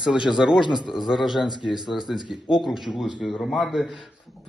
Селище Зарожне, Зароженський, Старостинський округ Чугуївської громади.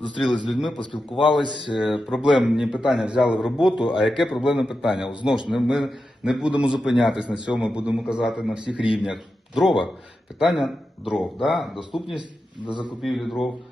Зустрілися з людьми, поспілкувались. Е, Проблемні питання взяли в роботу. А яке проблемне питання? Знову ж ми не будемо зупинятись на цьому, будемо казати на всіх рівнях. Дрова. Питання дров, да? доступність до закупівлі дров,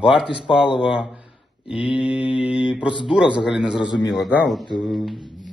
вартість палива і процедура взагалі не зрозуміла. Да? От, е,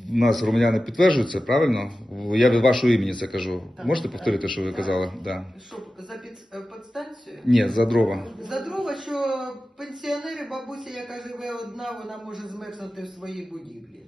у нас громадяни підтверджують це, правильно? Я від вашого імені це кажу. Так. Можете повторити, що ви Так. казали? Да. Що за під, е, підстанцію? Ні, за дрова. За дрова, що пенсіонери, бабуся, яка живе одна, вона може змерзнути в своїй будівлі.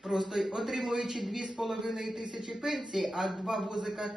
Просто отримуючи 2,5 тисячі пенсій, а два возика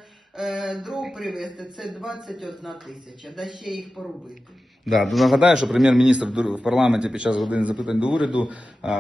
дров привезти, це 21 тисяча, да ще їх порубити. Да, нагадаю, що прем'єр-міністр в парламенті під час години запитань до уряду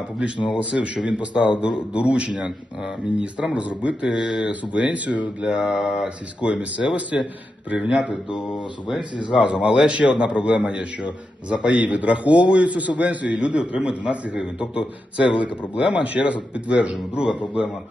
публічно наголосив, що він поставив доручення міністрам розробити субвенцію для сільської місцевості, прирівняти до субвенції з газом. Але ще одна проблема є, що запаї відраховують цю субвенцію, і люди отримують 12 гривень. Тобто це велика проблема. Ще раз підтверджуємо. Друга проблема.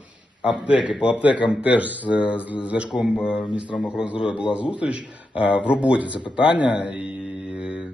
Аптеки по аптекам теж з, з Ляшком е, міністром охорони здоров'я була зустріч. Е, В роботі це питання і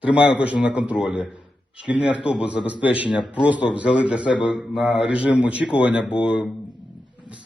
тримаємо точно на контролі. Шкільний автобус забезпечення просто взяли для себе на режим очікування, бо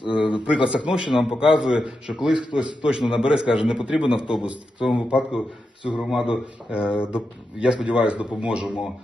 е, приклад Сахновщини нам показує, що колись хтось точно набере, скаже, не потрібен автобус. В цьому випадку всю громаду, я сподіваюся, допоможемо.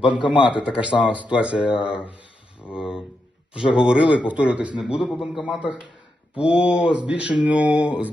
Банкомати така ж сама ситуація. Е, Вже говорили, повторюватись не буду по банкоматах. По збільшенню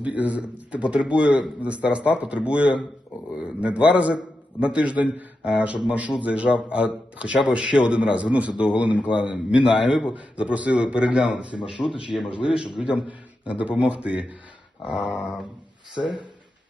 потребує старостат потребує е, не два рази на тиждень, щоб маршрут заїжджав, а хоча б ще один раз. Звернувся до Галини Миколаївни Мінаєвої, запросили переглянути ці маршрути, чи є можливість, щоб людям е, допомогти. А, все?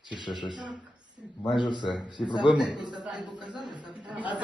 Чи ще щось? Майже все. Всі проблеми.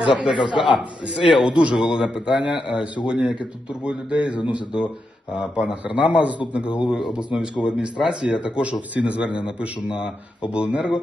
З аптекарська. А, це є дуже головне питання е, сьогодні, яке тут турбує людей. Звернувся до е, пана Харнама, заступника голови обласної військової адміністрації. Я також офіційне звернення напишу на обленерго,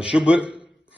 щоб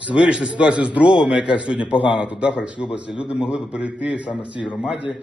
вирішити ситуацію з дровами, яка сьогодні погана тут, да, в Харківській області. Люди могли б перейти саме в цій громаді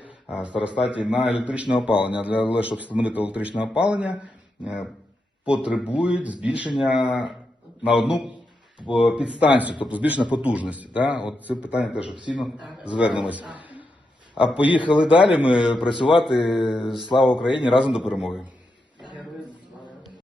старостаті на електричне опалення. Для того, щоб встановити електричне опалення, е, потребують збільшення на одну е, підстанцію, тобто збільшення потужності. Да? От це питання теж офіційно звернемось. А поїхали далі ми працювати. Слава Україні! Разом до перемоги.